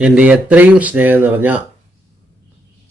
എന്റെ എത്രയും സ്നേഹം നിറഞ്ഞ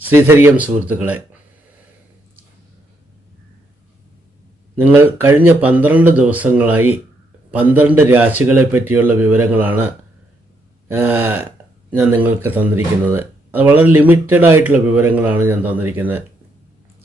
ശ്രീധരിയം സുഹൃത്തുക്കളെ നിങ്ങൾ കഴിഞ്ഞ പന്ത്രണ്ട് ദിവസങ്ങളായി പന്ത്രണ്ട് രാശികളെ പറ്റിയുള്ള വിവരങ്ങളാണ് ഞാൻ നിങ്ങൾക്ക് തന്നിരിക്കുന്നത്. അത് വളരെ ലിമിറ്റഡ് ആയിട്ടുള്ള വിവരങ്ങളാണ് ഞാൻ തന്നിരിക്കുന്നത്.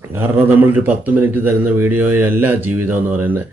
കാരണം നമ്മളൊരു പത്ത് മിനിറ്റ് തരുന്ന വീഡിയോയിലല്ല ജീവിതം എന്ന് പറയുന്നത്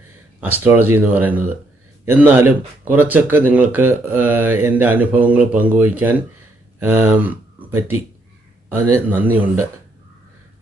അസ്ട്രോളജി എന്ന് പറയുന്നത്. എന്നാലും കുറച്ചൊക്കെ നിങ്ങൾക്ക് എന്റെ അനുഭവങ്ങൾ പങ്കുവയ്ക്കാൻ പറ്റി. അതിന് നന്ദിയുണ്ട്.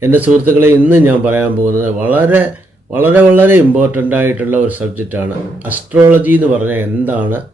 എന്റെ സുഹൃത്തുക്കളെ ഇന്ന് ഞാൻ പറയാൻ പോകുന്നത് വളരെ വളരെ വളരെ ഇമ്പോർട്ടന്റ് ആയിട്ടുള്ള ഒരു സബ്ജക്റ്റാണ് അസ്ട്രോളജി എന്ന് പറഞ്ഞാൽ എന്താണ്?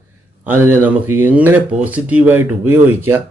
അതിനെ നമുക്ക് എങ്ങനെ പോസിറ്റീവായിട്ട് ഉപയോഗിക്കാം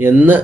എന്ന്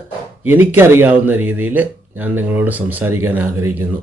എനിക്കറിയാവുന്ന രീതിയിൽ ഞാൻ നിങ്ങളോട് സംസാരിക്കാൻ ആഗ്രഹിക്കുന്നു.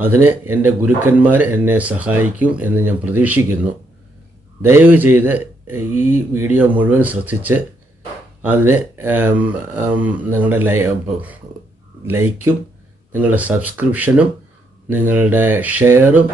അതിന് എന്റെ ഗുരുക്കന്മാർ എന്നെ സഹായിക്കും എന്ന് ഞാൻ പ്രതീക്ഷിക്കുന്നു. ദയവ് ചെയ്ത് ഈ വീഡിയോ മുഴുവൻ ശ്രദ്ധിച്ച് അതിന് നിങ്ങളുടെ ലൈക്കും നിങ്ങളുടെ സബ്സ്ക്രിപ്ഷനും നിങ്ങളുടെ ഷെയറും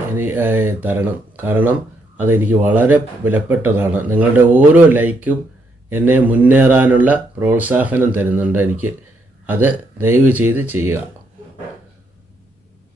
തരണം. കാരണം അതെനിക്ക് വളരെ വിലപ്പെട്ടതാണ്. നിങ്ങളുടെ ഓരോ ലൈക്കും എന്നെ മുന്നേറാനുള്ള പ്രോത്സാഹനം തരുന്നുണ്ട് എനിക്ക്. അത് ദയവ് ചെയ്ത് ചെയ്യുക.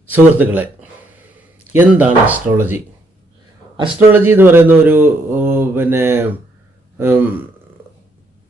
സുഹൃത്തുക്കളെ എന്താണ് അസ്ട്രോളജി അസ്ട്രോളജി എന്ന് പറയുന്ന ഒരു പിന്നെ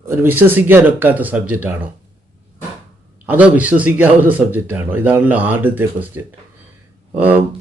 ഒരു വിശ്വസിക്കാനൊക്കാത്ത സബ്ജക്റ്റാണോ അതോ വിശ്വസിക്കാവുന്ന സബ്ജക്റ്റാണോ ഇതാണല്ലോ ആദ്യത്തെ ക്വസ്റ്റ്യൻ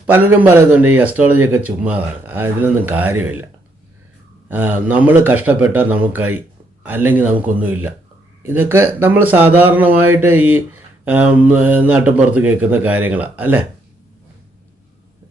പലരും പറയുന്നുണ്ട് ഈ അസ്ട്രോളജിയൊക്കെ ചുമ്മാതാണ്. ഇതിനൊന്നും കാര്യമില്ല. നമ്മൾ കഷ്ടപ്പെട്ടാൽ നമുക്കായി. അല്ലെങ്കിൽ നമുക്കൊന്നുമില്ല. ഇതൊക്കെ നമ്മൾ സാധാരണമായിട്ട് ഈ നാട്ടിൻ പുറത്ത് കേൾക്കുന്ന കാര്യങ്ങളാണ് അല്ലേ?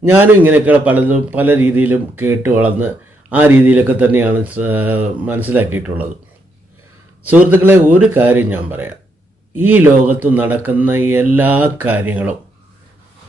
ഞാനും ഇങ്ങനെയൊക്കെ പലതും പല രീതിയിലും കേട്ട് വളർന്ന് ആ രീതിയിലൊക്കെ തന്നെയാണ് മനസ്സിലാക്കിയിട്ടുള്ളത്. സുഹൃത്തുക്കളെ ഒരു കാര്യം ഞാൻ പറയാം. ഈ ലോകത്ത് നടക്കുന്ന എല്ലാ കാര്യങ്ങളും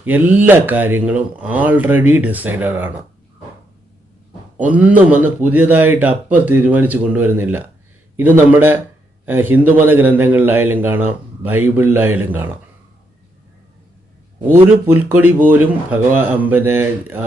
എല്ലാ കാര്യങ്ങളും ആൾറെഡി ഡിസൈഡഡ് ആണ്. ഒന്നും വന്ന് പുതിയതായിട്ട് അപ്പം തീരുമാനിച്ച് കൊണ്ടുവരുന്നില്ല. ഇത് നമ്മുടെ ഹിന്ദുമത ഗ്രന്ഥങ്ങളിലായാലും കാണാം ബൈബിളിലായാലും കാണാം. ഒരു പുൽക്കൊടി പോലും ഭഗവാ പിന്നെ ആ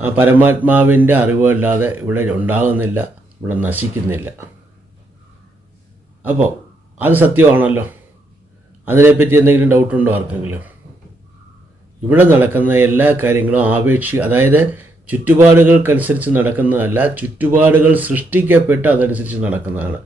ആ- പരമാത്മാവിന്റെ അറിവല്ലാതെ ഇവിടെ ഉണ്ടാകുന്നില്ല ഇവിടെ നശിക്കുന്നില്ല. അപ്പോൾ അത് സത്യമാണല്ലോ. അതിനെപ്പറ്റി എന്തെങ്കിലും ഡൗട്ടുണ്ടോ ആർക്കെങ്കിലും? ഇവിടെ നടക്കുന്ന എല്ലാ കാര്യങ്ങളും ആപേക്ഷി അതായത് ചുറ്റുപാടുകൾക്കനുസരിച്ച് നടക്കുന്നതല്ല ചുറ്റുപാടുകൾ സൃഷ്ടിക്കപ്പെട്ട് അതനുസരിച്ച് നടക്കുന്നതാണ്.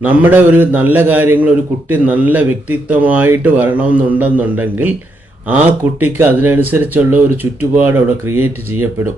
നമ്മുടെ ഒരു നല്ല കാര്യങ്ങൾ ഒരു കുട്ടി നല്ല വ്യക്തിത്വമായിട്ട് വരണമെന്നുണ്ടെന്നുണ്ടെങ്കിൽ ആ കുട്ടിക്ക് അതിനനുസരിച്ചുള്ള ഒരു ചുറ്റുപാട് അവിടെ ക്രിയേറ്റ് ചെയ്യപ്പെടും.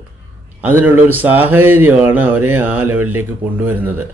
അതിനുള്ള ഒരു സാഹചര്യമാണ് അവരെ ആ ലെവലിലേക്ക് കൊണ്ടുവരുന്നത്.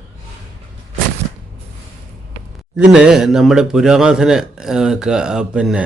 ഇതിന് നമ്മുടെ പുരാതന പിന്നെ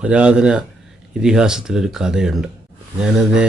പുരാതന ഇതിഹാസത്തിലൊരു കഥയുണ്ട്. ഞാനതിനെ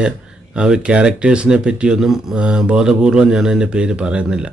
ആ ക്യാരക്ടേഴ്സിനെ പറ്റിയൊന്നും ബോധപൂർവം ഞാൻ അതിന്റെ പേര് പറയുന്നില്ല.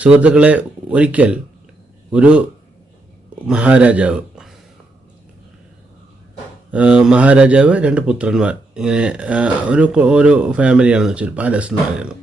സുഹൃത്തുക്കളെ ഒരിക്കൽ ഒരു മഹാരാജാവ് മഹാരാജാവ് രണ്ട് പുത്രന്മാർ ഇങ്ങനെ ഒരു ഒരു ഫാമിലിയാണെന്ന് വെച്ചാൽ പാലസ് എന്ന് പറയുന്നത്.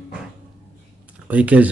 ഒരിക്കൽ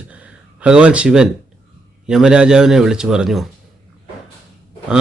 ഭഗവാൻ ശിവൻ യമരാജാവിനെ വിളിച്ചു പറഞ്ഞു ആ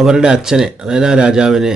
അവരുടെ അച്ഛനെ അതായത് ആ രാജാവിനെ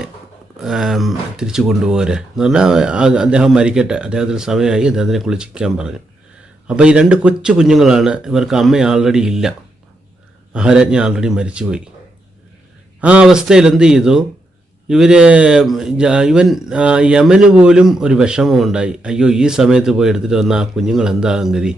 തിരിച്ചു കൊണ്ടുപോകരുത് എന്ന് പറഞ്ഞാൽ അദ്ദേഹം മരിക്കട്ടെ അദ്ദേഹത്തിന് സമയമായി അദ്ദേഹത്തിനെ കുളിച്ചിരിക്കാൻ പറഞ്ഞു. അപ്പോൾ ഈ രണ്ട് കൊച്ചു കുഞ്ഞുങ്ങളാണ് ഇവർക്ക് അമ്മ ആൾറെഡി ഇല്ല. മഹാരാജ്ഞി ആൾറെഡി മരിച്ചുപോയി. ആ അവസ്ഥയിൽ എന്ത് ചെയ്തു? ഇവർ ഇവൻ യമന് പോലും ഒരു വിഷമമുണ്ടായി. അയ്യോ ഈ സമയത്ത് പോയി എടുത്തിട്ട് വന്ന ആ കുഞ്ഞുങ്ങൾ എന്താകും ഗതി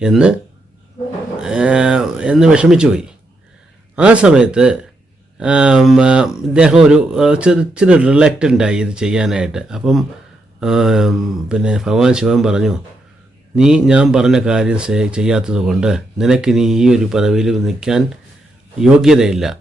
എന്ന് എന്ന് വിഷമിച്ചു പോയി ആ സമയത്ത് ഇദ്ദേഹം ഒരു ഇച്ചിരി റിലക്റ്റന്റായി ഇത് ചെയ്യാനായിട്ട്. അപ്പം പിന്നെ ഭഗവാൻ ശിവൻ പറഞ്ഞു നീ ഞാൻ പറഞ്ഞ കാര്യം ചെയ്യാത്തതുകൊണ്ട് നീ ഈ ഒരു പദവിയിൽ നിൽക്കാൻ യോഗ്യതയില്ല.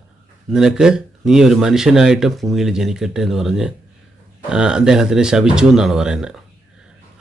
നിനക്ക് നീ ഒരു മനുഷ്യനായിട്ട് ഭൂമിയിൽ ജനിക്കട്ടെ എന്ന് പറഞ്ഞ് അദ്ദേഹത്തിനെ ശപിച്ചു എന്നാണ് പറയുന്നത്.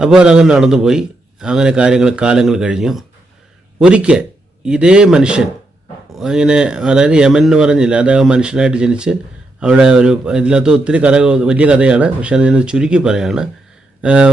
അപ്പോൾ അതങ്ങനെ നടന്നുപോയി. അങ്ങനെ കാര്യങ്ങൾ കാലങ്ങൾ കഴിഞ്ഞു. ഒരിക്കൽ ഇതേ മനുഷ്യൻ ഇങ്ങനെ അതായത് യമൻ എന്ന് പറഞ്ഞില്ല അദ്ദേഹം മനുഷ്യനായിട്ട് ജനിച്ച് അവിടെ ഒരു ഇതിനകത്ത് ഒത്തിരി കഥ വലിയ കഥയാണ്. പക്ഷേ അത് ഞാൻ ചുരുക്കി പറയാണ്.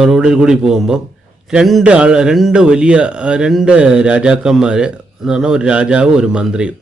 റോഡിൽ കൂടി പോകുമ്പം രണ്ട് ആൾ രണ്ട് വലിയ രണ്ട് രാജാക്കന്മാർ എന്ന് പറഞ്ഞാൽ ഒരു രാജാവും ഒരു മന്ത്രിയും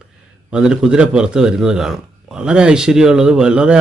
വന്നിട്ട് കുതിരപ്പുറത്ത് വരുന്നത് കാണും. വളരെ ഐശ്വര്യമുള്ളത് വളരെ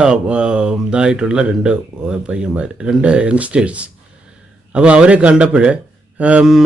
ഇതായിട്ടുള്ള രണ്ട് പയ്യന്മാർ രണ്ട് യങ്സ്റ്റേഴ്സ്. അപ്പോൾ അവരെ കണ്ടപ്പോൾ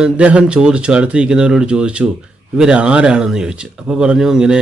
ഇദ്ദേഹം ചോദിച്ചു അടുത്തിരിക്കുന്നവരോട് ചോദിച്ചു ഇവരാരാണെന്ന് ചോദിച്ചു. അപ്പോൾ പറഞ്ഞു ഇങ്ങനെ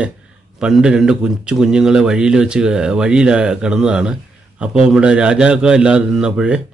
പണ്ട് രണ്ട് കൊച്ചു കുഞ്ഞുങ്ങളെ വഴിയിൽ വെച്ച് വഴിയിൽ കിടന്നതാണ്. അപ്പോൾ ഇവിടെ രാജാക്ക ഇല്ലാതെ നിന്നപ്പോഴേ ആ,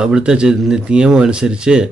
അവിടുത്തെ നിയമം അനുസരിച്ച്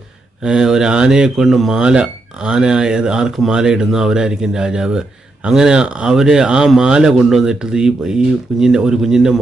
ഒരു ആനയെ കൊണ്ട് മാല ആന ആർക്ക് മാല ഇടുന്നോ അവരായിരിക്കും രാജാവ്. അങ്ങനെ അവർ ആ മാല കൊണ്ടുവന്നിട്ടത് ഈ ഈ കുഞ്ഞിന്റെ ഒരു കുഞ്ഞിന്റെ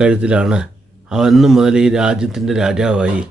കഴുത്തിലാണ്. അന്ന് മുതൽ ഈ രാജ്യത്തിന്റെ രാജാവായി.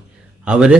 അവർ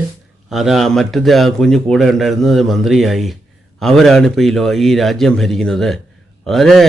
അത് മറ്റത് ആ കുഞ്ഞ് കൂടെ ഉണ്ടായിരുന്നത് മന്ത്രിയായി. അവരാണിപ്പോൾ ഈ ലോ ഈ രാജ്യം ഭരിക്കുന്നത്. വളരെ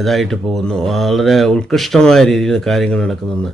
ഇതായിട്ട് പോകുന്നു. വളരെ ഉത്കൃഷ്ടമായ രീതിയിൽ കാര്യങ്ങൾ നടക്കുന്നെന്ന്.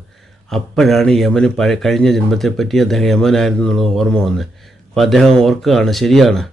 അപ്പോഴാണ് യമന് പഴ കഴിഞ്ഞ ജന്മത്തെപ്പറ്റി അദ്ദേഹം യമനായിരുന്നു എന്നുള്ളത് ഓർമ്മ വന്നത്. അപ്പോൾ അദ്ദേഹം ഓർക്കുകയാണ് ശരിയാണ്.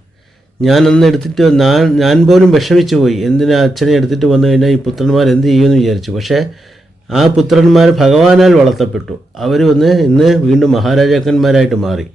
ഞാൻ അന്ന് എടുത്തിട്ട് ഞാൻ ഞാൻ പോലും വിഷമിച്ചു പോയി. എന്തിനാ അച്ഛനെ എടുത്തിട്ട് വന്നു കഴിഞ്ഞാൽ ഈ പുത്രന്മാർ എന്ത് ചെയ്യുമെന്ന് വിചാരിച്ചു. പക്ഷേ ആ പുത്രന്മാർ ഭഗവാനാൽ വളർത്തപ്പെട്ടു. അവർ വന്ന് ഇന്ന് വീണ്ടും മഹാരാജാക്കന്മാരായിട്ട് മാറി.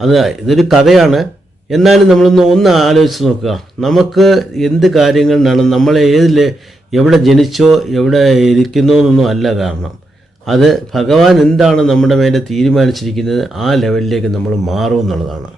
അത് ഇതൊരു കഥയാണ്. എന്നാലും നമ്മളൊന്ന് ഒന്ന് ആലോചിച്ച് നോക്കുക. നമുക്ക് എന്ത് കാര്യങ്ങൾ നടന്നു നമ്മളെ ഏതിൽ എവിടെ ജനിച്ചോ എവിടെ ഇരിക്കുന്നോ എന്നൊന്നും അല്ല കാരണം. അത് ഭഗവാൻ എന്താണ് നമ്മുടെ മേലെ തീരുമാനിച്ചിരിക്കുന്നത് ആ ലെവലിലേക്ക് നമ്മൾ മാറും എന്നുള്ളതാണ്.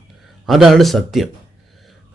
അതാണ് സത്യം.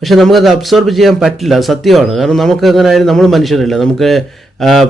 പക്ഷെ നമുക്കത് അബ്സോർബ് ചെയ്യാൻ പറ്റില്ല. സത്യമാണ്. കാരണം നമുക്ക് അങ്ങനെ ആയാലും നമ്മൾ മനുഷ്യരല്ല. നമുക്ക്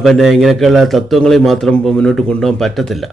പിന്നെ ഇങ്ങനെയൊക്കെയുള്ള തത്വങ്ങളിൽ മാത്രം മുന്നോട്ട് കൊണ്ടുപോകാൻ പറ്റത്തില്ല.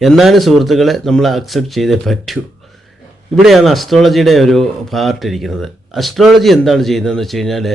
എന്നാലും സുഹൃത്തുക്കളെ നമ്മൾ അക്സെപ്റ്റ് ചെയ്തേ പറ്റൂ. ഇവിടെയാണ് അസ്ട്രോളജിയുടെ ഒരു പാർട്ട് ഇരിക്കുന്നത്. അസ്ട്രോളജി എന്താണ് ചെയ്യുന്നതെന്ന് വെച്ച് കഴിഞ്ഞാൽ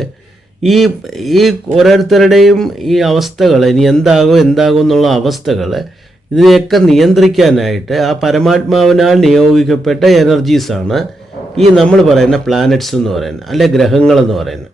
ഈ ഈ ഓരോരുത്തരുടെയും ഈ അവസ്ഥകൾ ഇനി എന്താകും എന്താകും എന്നുള്ള അവസ്ഥകൾ ഇതിനെയൊക്കെ നിയന്ത്രിക്കാനായിട്ട് ആ പരമാത്മാവിനാൽ നിയോഗിക്കപ്പെട്ട എനർജീസാണ് ഈ നമ്മൾ പറയുന്ന പ്ലാനറ്റ്സ് എന്ന് പറയുന്നത് അല്ലെ ഗ്രഹങ്ങളെന്ന് പറയുന്നത്.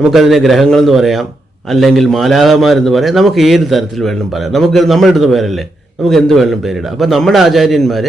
നമുക്കതിനെ ഗ്രഹങ്ങളെന്ന് പറയാം അല്ലെങ്കിൽ മാലാഹമാരെന്ന് പറയാം നമുക്ക് ഏത് തരത്തിൽ വേണം പറയാം. നമുക്ക് നമ്മുടെ അടുത്ത് പേരല്ലേ നമുക്ക് എന്ത് വേണം പേരിടാം. അപ്പോൾ നമ്മുടെ ആചാര്യന്മാർ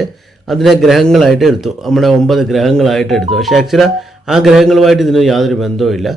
അതിനെ ഗ്രഹങ്ങളായിട്ട് എടുത്തു നമ്മുടെ ഒമ്പത് ഗ്രഹങ്ങളായിട്ട് എടുത്തു. പക്ഷേ ആക്ച്വലി ആ ഗ്രഹങ്ങളുമായിട്ട് ഇതിന് യാതൊരു ബന്ധവുമില്ല.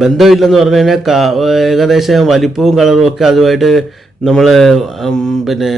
ബന്ധമില്ലെന്ന് പറഞ്ഞു കഴിഞ്ഞാൽ ഏകദേശം വലിപ്പവും കളറും ഒക്കെ അതുമായിട്ട് നമ്മൾ പിന്നെ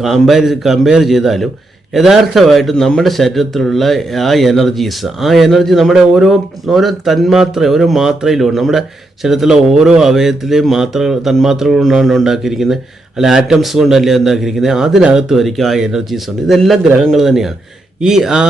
കമ്പയർ കമ്പയർ ചെയ്താലും യഥാർത്ഥമായിട്ട് നമ്മുടെ ശരീരത്തിലുള്ള ആ എനർജീസ് ആ എനർജി നമ്മുടെ ഓരോ ഓരോ തന്മാത്ര ഓരോ മാത്രയിലും നമ്മുടെ ശരീരത്തിലെ ഓരോ അവയത്തിലെയും മാത്ര തന്മാത്രകൾ കൊണ്ടാണ് ഉണ്ടാക്കിയിരിക്കുന്നത്. അല്ല ആറ്റംസ് കൊണ്ടല്ലേ ഉണ്ടാക്കിയിരിക്കുന്നത്. അതിനകത്ത് വരിക്കും ആ എനർജീസ് ഉണ്ട്. ഇതെല്ലാം ഗ്രഹങ്ങൾ തന്നെയാണ്. ഈ ആ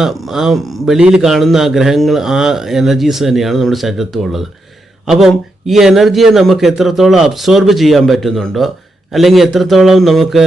ആ വെളിയിൽ കാണുന്ന ആ ഗ്രഹങ്ങൾ ആ എനർജീസ് തന്നെയാണ് നമ്മുടെ ശരീരത്തും ഉള്ളത് അപ്പം ഈ എനർജിയെ നമുക്ക് എത്രത്തോളം അബ്സോർബ് ചെയ്യാൻ പറ്റുന്നുണ്ടോ അല്ലെങ്കിൽ എത്രത്തോളം നമുക്ക്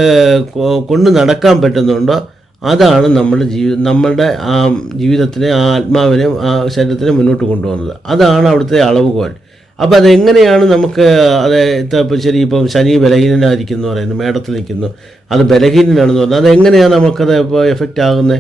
കൊണ്ട് നടക്കാൻ പറ്റുന്നുണ്ടോ അതാണ് നമ്മുടെ ജീവി നമ്മളുടെ ആ ജീവിതത്തിനെ ആ ആത്മാവിനെ ആ ശരീരത്തിനെ മുന്നോട്ട് കൊണ്ടുപോകുന്നത്. അതാണ് അവിടുത്തെ അളവുകോൽ. അപ്പോൾ അതെങ്ങനെയാണ് നമുക്ക് അത് ഇപ്പം ശരി ഇപ്പം ശനി ബലഹീനനായിരിക്കുന്നു പറയുന്നു മേടത്തിൽ നിൽക്കുന്നു അത് ബലഹീനനാണെന്ന് പറഞ്ഞാൽ അതെങ്ങനെയാണ് നമുക്കത് ഇപ്പോൾ എഫക്റ്റ് ആകുന്നത്?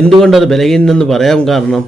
എന്തുകൊണ്ടത് ബലഹീനെന്ന് പറയാൻ കാരണം?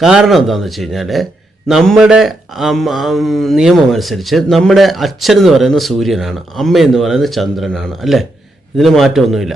കാരണം എന്താണെന്ന് വെച്ച് കഴിഞ്ഞാൽ നമ്മുടെ നിയമം അനുസരിച്ച് നമ്മുടെ അച്ഛൻ എന്ന് പറയുന്നത് സൂര്യനാണ് അമ്മ എന്ന് പറയുന്നത് ചന്ദ്രനാണ് അല്ലേ? ഇതിന് മാറ്റമൊന്നുമില്ല.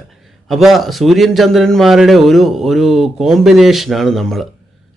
അപ്പോൾ സൂര്യൻ ചന്ദ്രന്മാരുടെ ഒരു ഒരു കോമ്പിനേഷനാണ് നമ്മൾ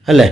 അല്ലേ?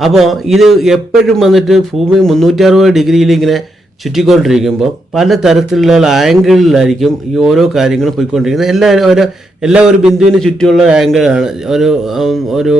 അപ്പോൾ ഇത് എപ്പോഴും വന്നിട്ട് ഭൂമി മുന്നൂറ്ററുപത് ഡിഗ്രിയിൽ ഇങ്ങനെ ചുറ്റിക്കൊണ്ടിരിക്കുമ്പോൾ പല തരത്തിലുള്ള ആംഗിളിലായിരിക്കും ഈ ഓരോ കാര്യങ്ങളും പോയിക്കൊണ്ടിരിക്കുന്നത്. എല്ലാ ഓരോ എല്ലാ ഒരു ബിന്ദുവിന് ചുറ്റുമുള്ള ആംഗിളാണ് ഒരു ഒരു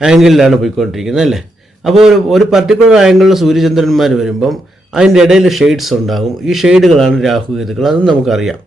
ആംഗിളിലാണ് പോയിക്കൊണ്ടിരിക്കുന്നത് അല്ലേ? അപ്പോൾ ഒരു ഒരു പർട്ടിക്കുലർ ആംഗിളിൽ സൂര്യചന്ദ്രന്മാർ വരുമ്പം അതിന്റെ ഇടയിൽ ഷെയ്ഡ്സ് ഉണ്ടാകും. ഈ ഷെയ്ഡുകളാണ് രാഹുകേതുക്കൾ അതും നമുക്കറിയാം.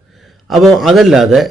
അപ്പോൾ അതല്ലാതെ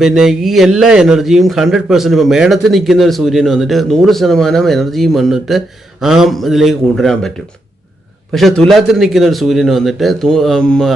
പിന്നെ ഈ എല്ലാ എനർജിയും ഹൺഡ്രഡ് പെർസെന്റ് ഇപ്പോൾ മേടത്തിൽ നിൽക്കുന്ന ഒരു സൂര്യന് വന്നിട്ട് നൂറ് ശതമാനം എനർജിയും വന്നിട്ട് ആ ഇതിലേക്ക് കൊണ്ടുവരാൻ പറ്റും. പക്ഷേ തുലാത്തിൽ നിൽക്കുന്ന ഒരു സൂര്യന് വന്നിട്ട്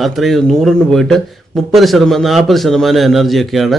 അത്രയും നൂറിന് പോയിട്ട് മുപ്പത് ശതമാനം നാൽപ്പത് ശതമാനം എനർജിയൊക്കെയാണ്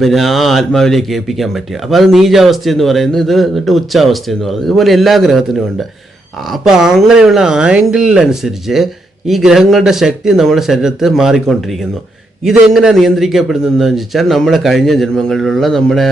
പിന്നെ ആ ആത്മാവിലേക്ക് ഏൽപ്പിക്കാൻ പറ്റുക. അപ്പോൾ അത് നീചാവസ്ഥ എന്ന് പറയുന്നത് ഇത് എന്നിട്ട് ഉച്ചാവസ്ഥ എന്ന് പറയുന്നത് ഇതുപോലെ എല്ലാ ഗ്രഹത്തിനും ഉണ്ട്. അപ്പോൾ അങ്ങനെയുള്ള ആംഗിളിനനുസരിച്ച് ഈ ഗ്രഹങ്ങളുടെ ശക്തി നമ്മുടെ ശരീരത്ത് മാറിക്കൊണ്ടിരിക്കുന്നു. ഇതെങ്ങനെ നിയന്ത്രിക്കപ്പെടുന്നതെന്ന് വെച്ചാൽ നമ്മുടെ കഴിഞ്ഞ ജന്മങ്ങളിലുള്ള നമ്മുടെ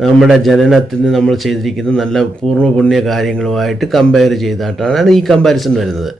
നമ്മുടെ ജനനത്തിന് നമ്മൾ ചെയ്തിരിക്കുന്ന നല്ല പൂർവ പുണ്യ കാര്യങ്ങളുമായിട്ട് കമ്പയർ ചെയ്തിട്ടാണ് ഈ കമ്പാരിസൺ വരുന്നത്.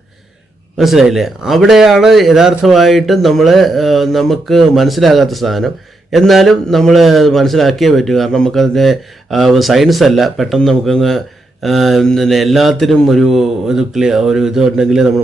മനസ്സിലായില്ലേ? അവിടെയാണ് യഥാർത്ഥമായിട്ട് നമ്മൾ നമുക്ക് മനസ്സിലാകാത്ത സാധനം. എന്നാലും നമ്മൾ മനസ്സിലാക്കിയേ പറ്റൂ. കാരണം നമുക്കതിന്റെ സയൻസ് അല്ല. പെട്ടെന്ന് നമുക്കങ്ങ് എല്ലാത്തിനും ഒരു ഇത് ക്ലിയർ ഒരു ഇത് ഉണ്ടെങ്കിൽ നമ്മൾ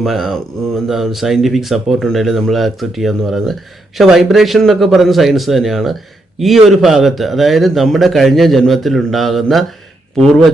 എന്താ സയന്റിഫിക് സപ്പോർട്ട് ഉണ്ടെങ്കിൽ നമ്മൾ ആക്സെപ്റ്റ് ചെയ്യാന്ന് പറയുന്നത്. പക്ഷേ വൈബ്രേഷൻ എന്നൊക്കെ പറയുന്ന സയൻസ് തന്നെയാണ്. ഈ ഒരു ഭാഗത്ത് അതായത് നമ്മുടെ കഴിഞ്ഞ ജന്മത്തിലുണ്ടാകുന്ന പൂർവ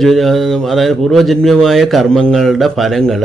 അതായത് പൂർവജന്മമായ കർമ്മങ്ങളുടെ ഫലങ്ങൾ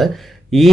ഈ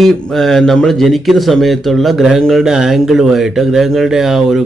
നമ്മൾ ജനിക്കുന്ന സമയത്തുള്ള ഗ്രഹങ്ങളുടെ ആംഗിളുമായിട്ട് ഗ്രഹങ്ങളുടെ ആ ഒരു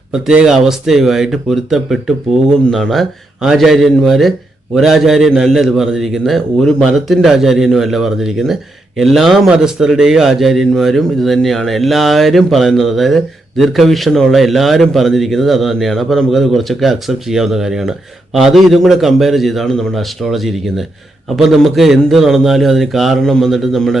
പ്രത്യേക അവസ്ഥയുമായിട്ട് പൊരുത്തപ്പെട്ടു പോകും എന്നാണ് ആചാര്യന്മാർ ഒരാചാര്യനല്ല ഇത് പറഞ്ഞിരിക്കുന്നത് ഒരു മതത്തിന്റെ ആചാര്യനും അല്ല പറഞ്ഞിരിക്കുന്നത് എല്ലാ മതസ്ഥരുടെയും ആചാര്യന്മാരും ഇത് തന്നെയാണ്. എല്ലാവരും പറയുന്നത് അതായത് ദീർഘവീക്ഷണമുള്ള എല്ലാവരും പറഞ്ഞിരിക്കുന്നത് അത് തന്നെയാണ്. അപ്പോൾ നമുക്കത് കുറച്ചൊക്കെ അക്സെപ്റ്റ് ചെയ്യാവുന്ന കാര്യമാണ്. അത് ഇതും കൂടെ കമ്പയർ ചെയ്താണ് നമ്മുടെ അസ്ട്രോളജി ഇരിക്കുന്നത് അപ്പോൾ നമുക്ക് എന്ത് നടന്നാലും അതിന് കാരണം വന്നിട്ട് നമ്മുടെ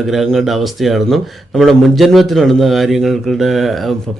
ഗ്രഹങ്ങളുടെ അവസ്ഥയാണെന്നും നമ്മുടെ മുൻജന്മത്തിൽ നടന്ന കാര്യങ്ങളുടെ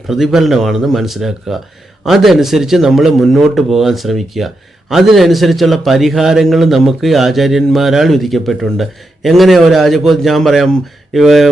പ്രതിഫലനമാണെന്നും മനസ്സിലാക്കുക. അതനുസരിച്ച് നമ്മൾ മുന്നോട്ട് പോകാൻ ശ്രമിക്കുക. അതിനനുസരിച്ചുള്ള പരിഹാരങ്ങൾ നമുക്ക് ആചാര്യന്മാരാൽ വിധിക്കപ്പെട്ടുണ്ട് എങ്ങനെ ഒരു ആചാര്യ ഇപ്പോൾ ഞാൻ പറയാം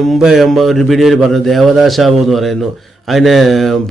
മുമ്പ് ഒരു വീഡിയോയിൽ പറഞ്ഞു ദേവതാശാപം എന്ന് പറയുന്നു. അതിന്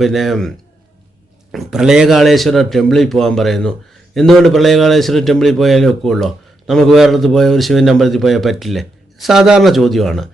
പിന്നെ പ്രളയകാളേശ്വര ടെമ്പിളിൽ പോകാൻ പറയുന്നു. എന്തുകൊണ്ട് പ്രളയകാളേശ്വര ടെമ്പിളിൽ പോയാലേ ഒക്കുള്ളൂ? നമുക്ക് വേറെടുത്ത് പോയ ഒരു ശിവന്റെ അമ്പലത്തിൽ പോയാൽ പറ്റില്ലേ? സാധാരണ ചോദ്യമാണ്.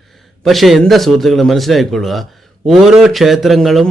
പക്ഷേ എന്താ സുഹൃത്തുക്കൾ മനസ്സിലാക്കിക്കൊള്ളുക? ഓരോ ക്ഷേത്രങ്ങളും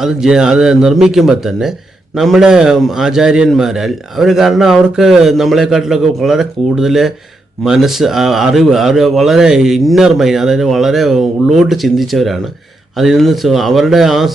അത് അത് നിർമ്മിക്കുമ്പോൾ തന്നെ നമ്മുടെ ആചാര്യന്മാരാൽ അവർ കാരണം അവർക്ക് നമ്മളെക്കാട്ടിലൊക്കെ വളരെ കൂടുതൽ മനസ്സ് അറിവ് അവർ വളരെ ഇന്നർ മൈൻഡ് അതായത് വളരെ ഉള്ളോട്ട് ചിന്തിച്ചവരാണ്. അതിൽ നിന്ന് അവരുടെ ആ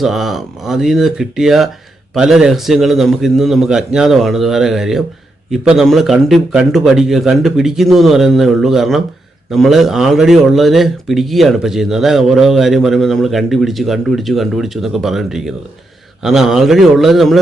അതിൽ നിന്ന് കിട്ടിയ പല രഹസ്യങ്ങളും നമുക്ക് ഇന്ന് നമുക്ക് അജ്ഞാതമാണ്. വേറെ കാര്യം. ഇപ്പം നമ്മൾ കണ്ടു കണ്ടു പഠിക്കുക കണ്ടു പിടിക്കുന്നു എന്ന് പറയുന്നതേ ഉള്ളൂ. കാരണം നമ്മൾ ആൾറെഡി ഉള്ളതിനെ പിടിക്കുകയാണ് ഇപ്പോൾ ചെയ്യുന്നത്. അതായത് ഓരോ കാര്യം പറയുമ്പോൾ നമ്മൾ കണ്ടുപിടിച്ചു കണ്ടുപിടിച്ചു കണ്ടുപിടിച്ചു എന്നൊക്കെ പറഞ്ഞുകൊണ്ടിരിക്കുന്നത്. കാരണം ആൾറെഡി ഉള്ളത് നമ്മൾ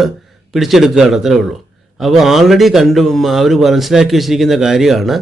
പിടിച്ചെടുക്കുകയാണ് അത്രേ ഉള്ളൂ. അപ്പോൾ ആൾറെഡി കണ്ടു അവർ മനസ്സിലാക്കി വെച്ചിരിക്കുന്ന കാര്യമാണ്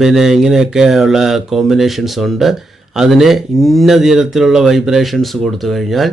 പിന്നെ ഇങ്ങനെയൊക്കെ ഉള്ള കോമ്പിനേഷൻസ് ഉണ്ട്. അതിനെ ഇന്ന തരത്തിലുള്ള വൈബ്രേഷൻസ് കൊടുത്തു കഴിഞ്ഞാൽ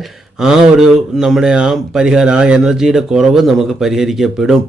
ആ ഒരു നമ്മുടെ ആ പരിഹാരം ആ എനർജിയുടെ കുറവ് നമുക്ക് പരിഹരിക്കപ്പെടും.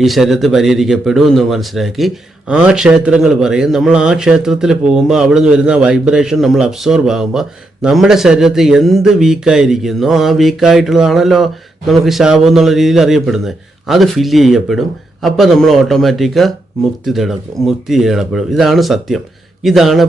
ഈ ശരീരത്തിൽ പരിഹരിക്കപ്പെടും എന്ന് മനസ്സിലാക്കി. ആ ക്ഷേത്രങ്ങൾ പറയും. നമ്മൾ ആ ക്ഷേത്രത്തിൽ പോകുമ്പോൾ അവിടെ നിന്ന് വരുന്ന വൈബ്രേഷൻ നമ്മൾ അബ്സോർബ് ആകുമ്പോൾ നമ്മുടെ ശരീരത്തിൽ എന്ത് വീക്കായിരിക്കുന്നോ ആ വീക്കായിട്ടുള്ളതാണല്ലോ നമുക്ക് ശാപം എന്നുള്ള രീതിയിൽ അറിയപ്പെടുന്നത്. അത് ഫില്ല് ചെയ്യപ്പെടും. അപ്പോൾ നമ്മൾ ഓട്ടോമാറ്റിക്ക മുക്തി തിടക്കും മുക്തി ചെയ്യപ്പെടും ഇതാണ് സത്യം. ഇതാണ്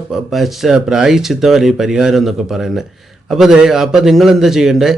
പ്രായ ചിത്തവരെ പരിഹാരം എന്നൊക്കെ പറയുന്നത്. അപ്പോൾ അപ്പോൾ നിങ്ങൾ എന്താ ചെയ്യേണ്ടത്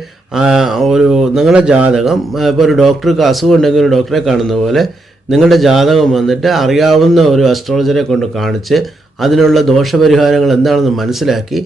ഒരു നിങ്ങളുടെ ജാതകം ഇപ്പോൾ ഒരു ഡോക്ടർക്ക് അസുഖം ഉണ്ടെങ്കിൽ ഒരു ഡോക്ടറെ കാണുന്ന പോലെ നിങ്ങളുടെ ജാതകം വന്നിട്ട് അറിയാവുന്ന ഒരു അസ്ട്രോളജറെ കൊണ്ട് കാണിച്ച് അതിനുള്ള ദോഷപരിഹാരങ്ങൾ എന്താണെന്ന് മനസ്സിലാക്കി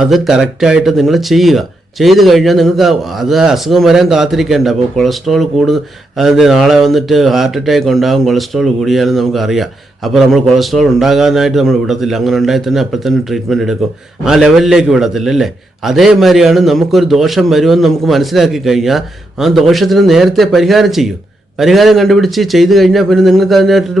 അത് കറക്റ്റായിട്ട് നിങ്ങൾ ചെയ്യുക. ചെയ്ത് കഴിഞ്ഞാൽ നിങ്ങൾക്ക് അത് അസുഖം വരാൻ കാത്തിരിക്കേണ്ട. അപ്പോൾ കൊളസ്ട്രോൾ കൂടു അത് നാളെ വന്നിട്ട് ഹാർട്ട് അറ്റാക്ക് ഉണ്ടാകും കൊളസ്ട്രോൾ കൂടിയാലും നമുക്കറിയാം. അപ്പോൾ നമ്മൾ കൊളസ്ട്രോൾ ഉണ്ടാകാനായിട്ട് നമ്മൾ വിടത്തില്ല. അങ്ങനെ ഉണ്ടായി തന്നെ അപ്പോൾ തന്നെ ട്രീറ്റ്മെന്റ് എടുക്കും. ആ ലെവലിലേക്ക് വിടത്തില്ല അല്ലേ? അതേമാതിരിയാണ് നമുക്കൊരു ദോഷം വരുമെന്ന് നമുക്ക് മനസ്സിലാക്കി കഴിഞ്ഞാൽ ആ ദോഷത്തിന് നേരത്തെ പരിഹാരം ചെയ്യും. പരിഹാരം കണ്ടുപിടിച്ച് ചെയ്തു കഴിഞ്ഞാൽ പിന്നെ നിങ്ങൾക്ക് അതിനായിട്ടൊരു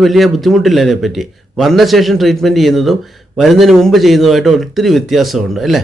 വലിയ ബുദ്ധിമുട്ടില്ല അതിനെപ്പറ്റി. വന്ന ശേഷം ട്രീറ്റ്മെന്റ് ചെയ്യുന്നതും വരുന്നതിന് മുമ്പ് ചെയ്യുന്നതുമായിട്ട് ഒത്തിരി വ്യത്യാസമുണ്ട് അല്ലേ?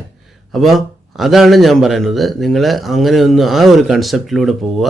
അപ്പോൾ അതാണ് ഞാൻ പറയുന്നത്. നിങ്ങൾ അങ്ങനെ ഒന്ന് ആ ഒരു കൺസെപ്റ്റിലൂടെ പോവുക.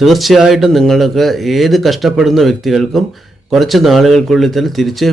തീർച്ചയായിട്ടും നിങ്ങൾക്ക് ഏത് കഷ്ടപ്പെടുന്ന വ്യക്തികൾക്കും കുറച്ച് നാളുകൾക്കുള്ളിൽ തന്നെ തിരിച്ച്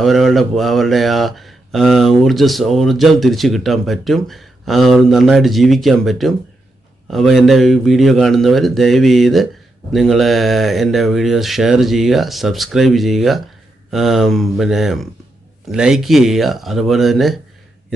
അവരവരുടെ അവരുടെ ആ ഊർജസ് ഊർജം തിരിച്ച് കിട്ടാൻ പറ്റും. നന്നായിട്ട് ജീവിക്കാൻ പറ്റും. അപ്പോൾ എന്റെ വീഡിയോ കാണുന്നവർ ദയവ് ചെയ്ത് നിങ്ങൾ എന്റെ വീഡിയോ ഷെയർ ചെയ്യുക സബ്സ്ക്രൈബ് ചെയ്യുക പിന്നെ ലൈക്ക് ചെയ്യുക. അതുപോലെ തന്നെ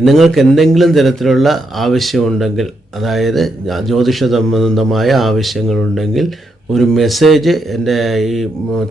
നിങ്ങൾക്ക് എന്തെങ്കിലും തരത്തിലുള്ള ആവശ്യമുണ്ടെങ്കിൽ അതായത് ജ്യോതിഷ സംബന്ധമായ ആവശ്യങ്ങളുണ്ടെങ്കിൽ ഒരു മെസ്സേജ് എന്റെ ഈ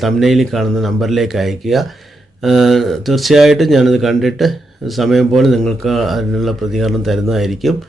തമ്മനയിൽ കാണുന്ന നമ്പറിലേക്ക് അയയ്ക്കുക. തീർച്ചയായിട്ടും ഞാനത് കണ്ടിട്ട് സമയം പോലെ നിങ്ങൾക്ക് അതിനുള്ള പ്രതികരണം തരുന്നതായിരിക്കും.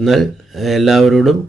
എന്നാൽ എല്ലാവരോടും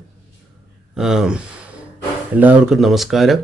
എല്ലാവർക്കും നമസ്കാരം.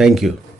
താങ്ക്